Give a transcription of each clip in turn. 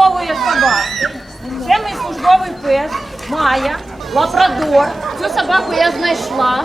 службової собаки. Це мій службовий пес Майя, лабрадор. Цю собаку я знайшла,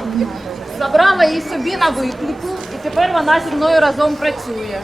забрала її собі на виклику, і тепер вона зі мною разом працює.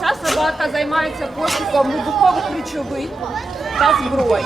Ця собака займається пошуком вибухових речовин та зброї.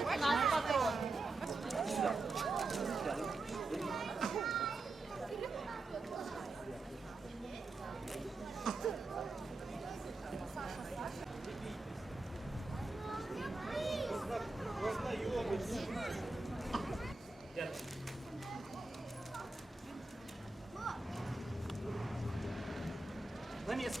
На место.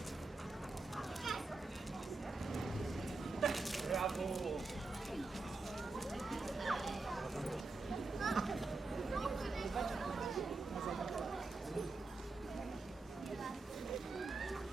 Браво!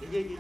Иди,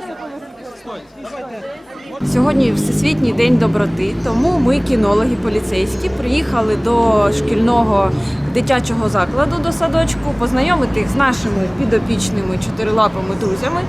そこがすご。Сьогодні Всесвітній день доброти, тому ми, кінологи поліцейські, приїхали до шкільного дитячого закладу до садочку, познайомити їх з нашими підопічними чотирилапими друзями,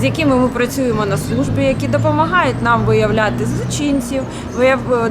з якими ми працюємо на службі, які допомагають нам виявляти злочинців,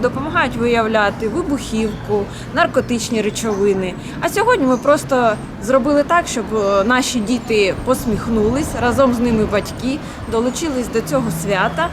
допомагають виявляти вибухівку, наркотичні речовини. А сьогодні ми просто зробили так, щоб е, наші діти посміхнулись разом з ними батьки, долучились до цього свята.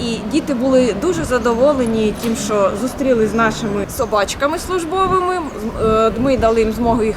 І діти були дуже задоволені тим, що зустріли з нашими собачками службовими. Е, Ми дали їм змогу їх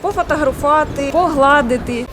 пофотографувати, погладити.